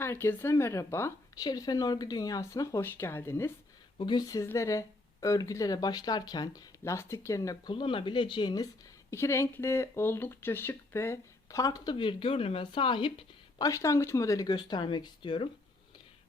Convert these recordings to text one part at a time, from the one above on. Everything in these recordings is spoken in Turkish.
Herkese merhaba. Şerife Örgü Dünyası'na hoş geldiniz. Bugün sizlere örgülere başlarken lastik yerine kullanabileceğiniz iki renkli, oldukça şık ve farklı bir görünüme sahip başlangıç modeli göstermek istiyorum.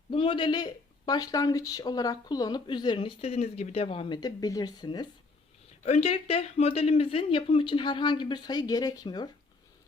Bu modeli başlangıç olarak kullanıp üzerine istediğiniz gibi devam edebilirsiniz. Öncelikle modelimizin yapım için herhangi bir sayı gerekmiyor.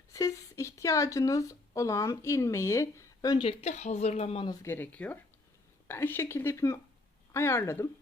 Siz ihtiyacınız olan ilmeği öncelikle hazırlamanız gerekiyor. Ben şekilde ipimi ayarladım.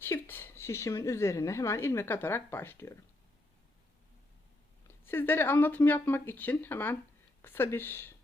Çift şişimin üzerine hemen ilmek atarak başlıyorum. Sizlere anlatım yapmak için hemen kısa bir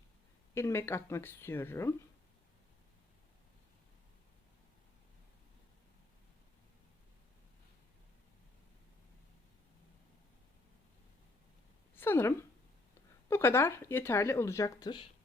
ilmek atmak istiyorum. Sanırım bu kadar yeterli olacaktır.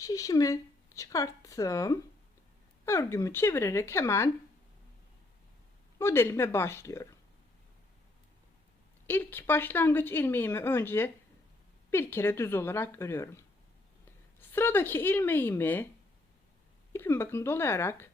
Şişimi çıkarttım. Örgümü çevirerek hemen modelime başlıyorum. İlk başlangıç ilmeğimi önce bir kere düz olarak örüyorum. Sıradaki ilmeğimi ipim bakın dolayarak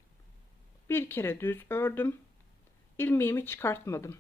bir kere düz ördüm. İlmeğimi çıkartmadım.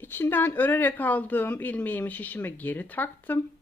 İçinden örerek aldığım ilmeğimi şişime geri taktım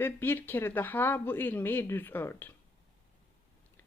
ve bir kere daha bu ilmeği düz ördüm.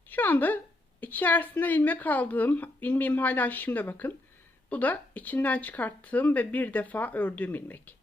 Şu anda içerisinden ilmek aldığım ilmeğim hala şimdi bakın. Bu da içinden çıkarttığım ve bir defa ördüğüm ilmek.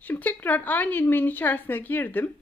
Şimdi tekrar aynı ilmeğin içerisine girdim.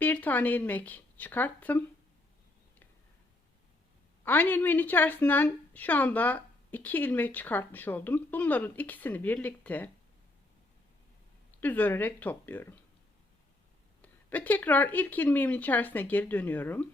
Bir tane ilmek çıkarttım. Aynı ilmeğin içerisinden şu anda iki ilmek çıkartmış oldum. Bunların ikisini birlikte düz örerek topluyorum. Ve tekrar ilk ilmeğimin içerisine geri dönüyorum.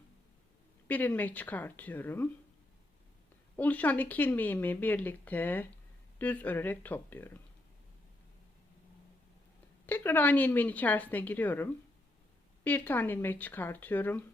Bir ilmek çıkartıyorum. Oluşan iki ilmeğimi birlikte düz örerek topluyorum. Tekrar aynı ilmeğin içerisine giriyorum. Bir tane ilmek çıkartıyorum.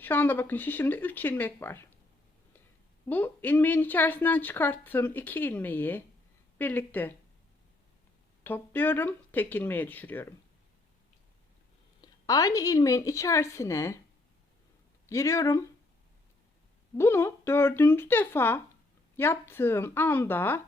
Şu anda bakın şişimde 3 ilmek var. Bu ilmeğin içerisinden çıkarttığım iki ilmeği birlikte topluyorum. Tek ilmeğe düşürüyorum. Aynı ilmeğin içerisine giriyorum. Bunu dördüncü defa yaptığım anda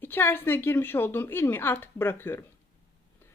içerisine girmiş olduğum ilmeği artık bırakıyorum.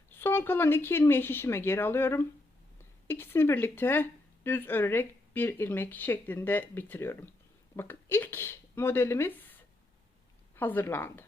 Son kalan iki ilmeği şişime geri alıyorum. İkisini birlikte düz örerek bir ilmek şeklinde bitiriyorum. Bakın ilk modelimiz hazırlandı.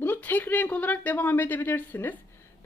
Bunu tek renk olarak devam edebilirsiniz.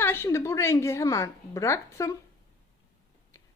Ben şimdi bu rengi hemen bıraktım.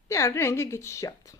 Diğer renge geçiş yaptım.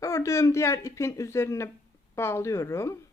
Ördüğüm diğer ipin üzerine bağlıyorum.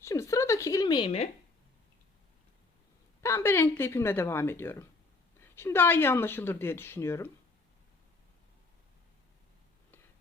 Şimdi sıradaki ilmeğimi pembe renkli ipimle devam ediyorum. Şimdi daha iyi anlaşılır diye düşünüyorum.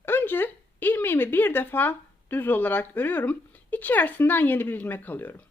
Önce ilmeğimi bir defa düz olarak örüyorum. İçerisinden yeni bir ilmek alıyorum.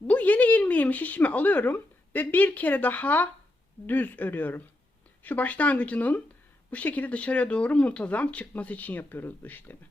Bu yeni ilmeğimi şişime alıyorum ve bir kere daha düz örüyorum. Şu başlangıcının bu şekilde dışarıya doğru muntazam çıkması için yapıyoruz bu işlemi.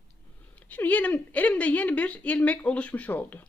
Şimdi yeni, elimde yeni bir ilmek oluşmuş oldu.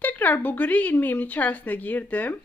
Tekrar bu gri ilmeğimin içerisine girdim.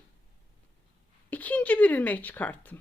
İkinci bir ilmek çıkarttım.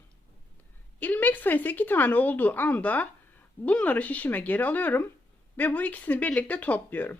İlmek sayısı iki tane olduğu anda bunları şişime geri alıyorum ve bu ikisini birlikte topluyorum.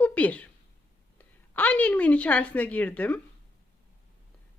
Bu bir. Aynı ilmeğin içerisine girdim.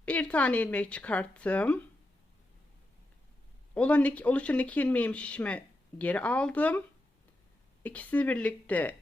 Bir tane ilmek çıkarttım. Olan iki, oluşan iki ilmeğimi şişime geri aldım. İkisini birlikte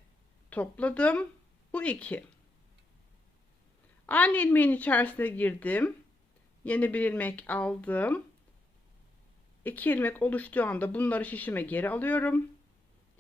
topladım. Bu iki. Aynı ilmeğin içerisine girdim. Yeni bir ilmek aldım. İki ilmek oluştuğu anda bunları şişime geri alıyorum.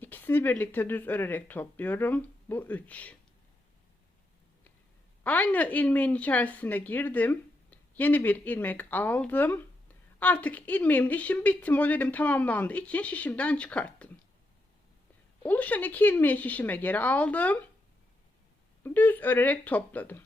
İkisini birlikte düz örerek topluyorum. Bu 3. Aynı ilmeğin içerisine girdim. Yeni bir ilmek aldım. Artık ilmeğimle işim bitti. Modelim tamamlandığı için şişimden çıkarttım. Oluşan iki ilmeği şişime geri aldım. Düz örerek topladım.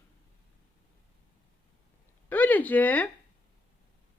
Böylece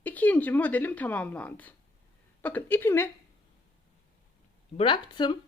ikinci modelim tamamlandı. Bakın ipimi bıraktım.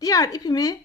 Diğer ipimi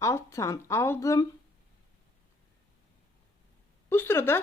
alttan aldım. Bu sırada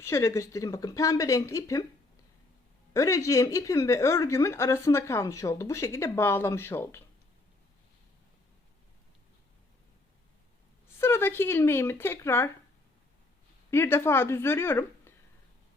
şöyle göstereyim bakın pembe renkli ipim öreceğim ipim ve örgümün arasında kalmış oldu. Bu şekilde bağlamış oldum. Sıradaki ilmeğimi tekrar bir defa düz örüyorum.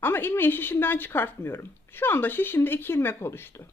Ama ilmeği şişimden çıkartmıyorum. Şu anda şişimde iki ilmek oluştu.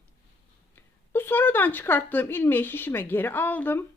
Bu sonradan çıkarttığım ilmeği şişime geri aldım.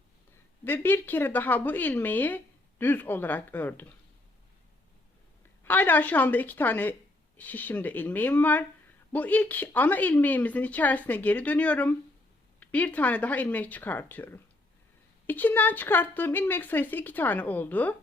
Ve bir kere daha bu ilmeği düz olarak ördüm. Hala şu anda iki tane şişimde ilmeğim var. Bu ilk ana ilmeğimizin içerisine geri dönüyorum. Bir tane daha ilmek çıkartıyorum. İçinden çıkarttığım ilmek sayısı iki tane oldu.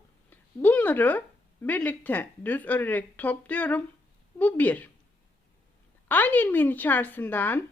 Bunları birlikte düz örerek topluyorum. Bu bir. Aynı ilmeğin içerisinden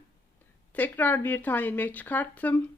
tekrar bir tane ilmek çıkarttım.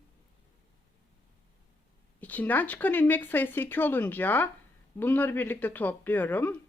İçinden çıkan ilmek sayısı 2 olunca bunları birlikte topluyorum.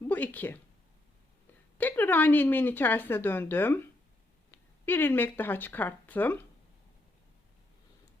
Bu 2. Tekrar aynı ilmeğin içerisine döndüm. Bir ilmek daha çıkarttım.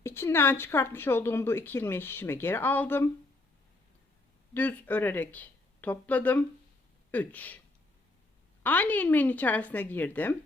İçinden çıkartmış olduğum bu iki ilmeği şişime geri aldım. Düz örerek topladım. 3. Aynı ilmeğin içerisine girdim.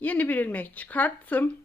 Yeni bir ilmek çıkarttım.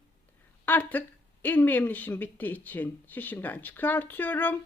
Artık ilmeğimin işim bittiği için şişimden çıkartıyorum.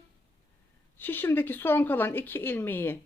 Şişimdeki son kalan iki ilmeği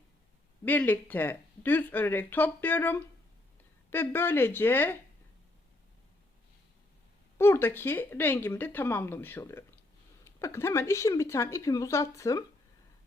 birlikte düz örerek topluyorum ve böylece buradaki rengimi de tamamlamış oluyorum. Bakın hemen işim biten ipimi uzattım.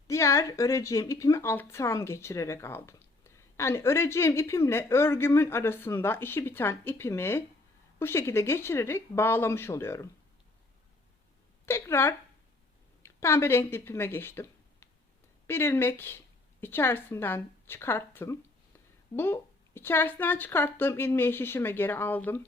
Diğer öreceğim ipimi alttan geçirerek aldım. Yani öreceğim ipimle örgümün arasında işi biten ipimi bu şekilde geçirerek bağlamış oluyorum. Tekrar pembe renkli ipime geçtim. Bir ilmek içerisinden çıkarttım. Bu içerisinden çıkarttığım ilmeği şişime geri aldım.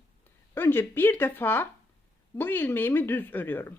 Önce bir defa bu ilmeğimi düz örüyorum.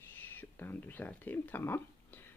Şuradan düzelteyim. Tamam.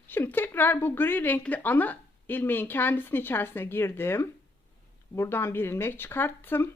Şimdi tekrar bu gri renkli ana ilmeğin kendisinin içerisine girdim. Buradan bir ilmek çıkarttım.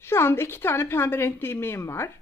Şu anda iki tane pembe renkli ilmeğim var.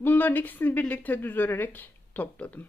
Bunların ikisini birlikte düz örerek topladım.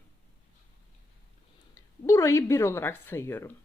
Burayı bir olarak sayıyorum.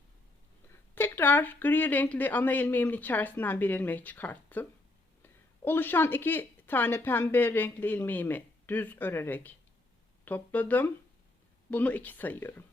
Tekrar gri renkli ana ilmeğimin içerisinden bir ilmek çıkarttım. Oluşan iki tane pembe renkli ilmeğimi düz örerek topladım. Bunu iki sayıyorum.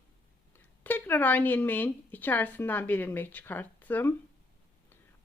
Tekrar aynı ilmeğin içerisinden bir ilmek çıkarttım.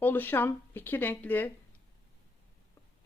Oluşan iki renkli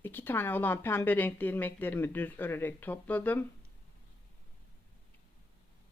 iki tane olan pembe renkli ilmeklerimi düz örerek topladım.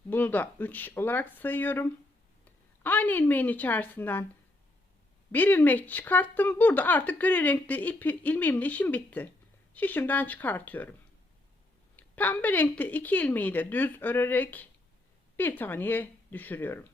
Bunu da 3 olarak sayıyorum. Aynı ilmeğin içerisinden bir ilmek çıkarttım. Burada artık gri renkli ipi, ilmeğimle işim bitti. Şişimden çıkartıyorum. Pembe renkli iki ilmeği de düz örerek bir taneye düşürüyorum.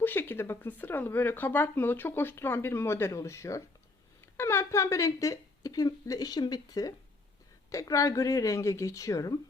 Bu şekilde bakın sıralı böyle kabartmalı çok hoş duran bir model oluşuyor. Hemen pembe renkli ipimle işim bitti. Tekrar gri renge geçiyorum.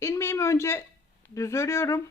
İlmeğimi önce düz örüyorum.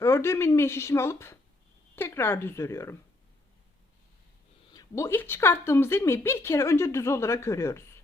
Ördüğüm ilmeği şişime alıp tekrar düz örüyorum. Bu ilk çıkarttığımız ilmeği bir kere önce düz olarak örüyoruz.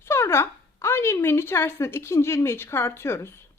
Sonra aynı ilmeğin içerisinden ikinci ilmeği çıkartıyoruz.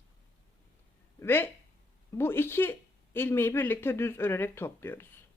Ve bu iki ilmeği birlikte düz örerek topluyoruz.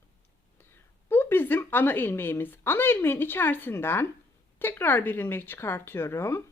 Bu bizim ana ilmeğimiz. Ana ilmeğin içerisinden tekrar bir ilmek çıkartıyorum.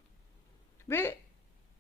Ve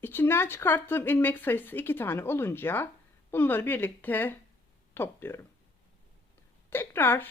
içinden çıkarttığım ilmek sayısı iki tane olunca bunları birlikte topluyorum. Tekrar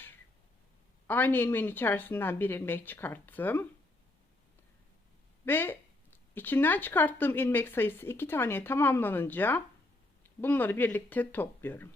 aynı ilmeğin içerisinden bir ilmek çıkarttım. Ve içinden çıkarttığım ilmek sayısı iki taneye tamamlanınca bunları birlikte topluyorum.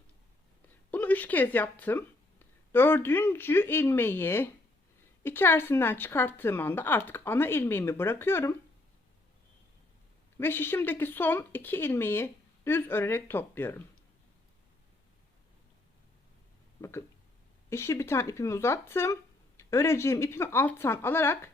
Bunu üç kez yaptım. Dördüncü ilmeği içerisinden çıkarttığım anda artık ana ilmeğimi bırakıyorum. Ve şişimdeki son iki ilmeği düz örerek topluyorum. Bakın işi biten ipimi uzattım. Öreceğim ipimi alttan alarak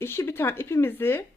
işi biten ipimizi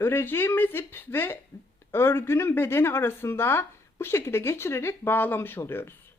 öreceğimiz ip ve örgünün bedeni arasında bu şekilde geçirerek bağlamış oluyoruz.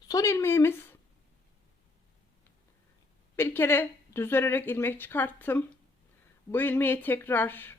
Son ilmeğimiz bir kere düz örerek ilmek çıkarttım. Bu ilmeği tekrar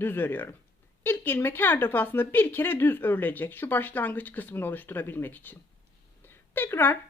düz örüyorum. İlk ilmek her defasında bir kere düz örülecek. Şu başlangıç kısmını oluşturabilmek için. Tekrar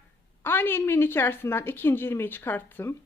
aynı ilmeğin içerisinden ikinci ilmeği çıkarttım.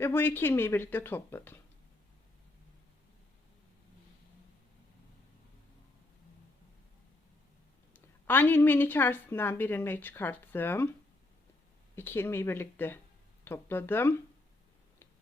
Ve bu iki ilmeği birlikte topladım. Aynı ilmeğin içerisinden bir ilmek çıkarttım. İki ilmeği birlikte topladım.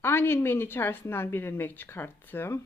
Aynı ilmeğin içerisinden bir ilmek çıkarttım.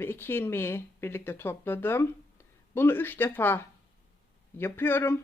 Ve iki ilmeği birlikte topladım. Bunu üç defa yapıyorum.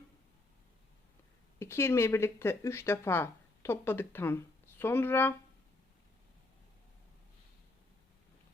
İki ilmeği birlikte üç defa topladıktan sonra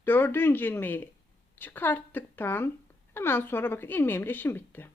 dördüncü ilmeği çıkarttıktan hemen sonra bakın ilmeğimle işim bitti.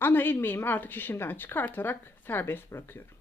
Ana ilmeğimi artık şişimden çıkartarak serbest bırakıyorum.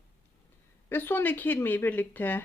Ve son iki ilmeği birlikte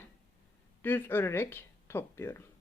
düz örerek topluyorum.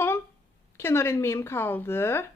Son kenar ilmeğim kaldı.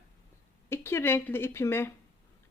İki renkli ipimi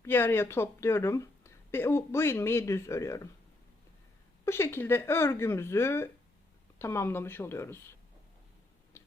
bir araya topluyorum ve bu ilmeği düz örüyorum. Bu şekilde örgümüzü tamamlamış oluyoruz.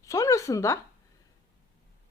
Sonrasında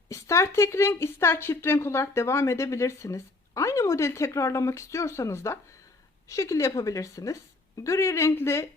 ister tek renk ister çift renk olarak devam edebilirsiniz. Aynı modeli tekrarlamak istiyorsanız da şu şekilde yapabilirsiniz. Gri renkli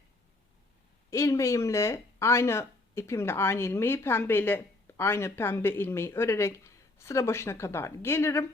ilmeğimle aynı ipimle aynı ilmeği pembeyle aynı pembe ilmeği örerek sıra başına kadar gelirim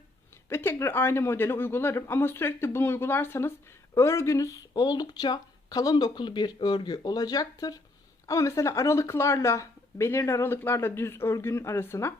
ve tekrar aynı modeli uygularım ama sürekli bunu uygularsanız örgünüz oldukça kalın dokulu bir örgü olacaktır. Ama mesela aralıklarla belirli aralıklarla düz örgünün arasına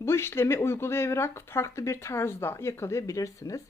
bu işlemi uygulayarak farklı bir tarzda yakalayabilirsiniz.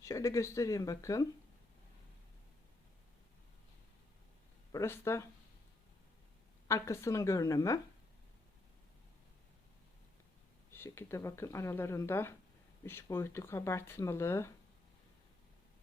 Şöyle göstereyim bakın. Burası da arkasının görünümü. Şekilde bakın aralarında 3 boyutlu kabartmalı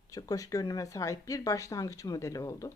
çok hoş görünüme sahip bir başlangıç modeli oldu.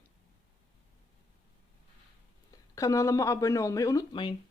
Kanalıma abone olmayı unutmayın.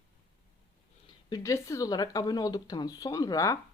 Ücretsiz olarak abone olduktan sonra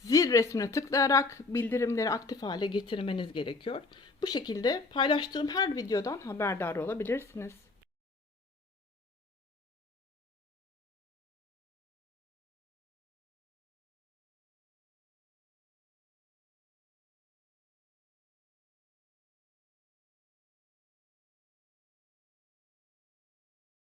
zil resmine tıklayarak bildirimleri aktif hale getirmeniz gerekiyor. Bu şekilde paylaştığım her videodan haberdar olabilirsiniz.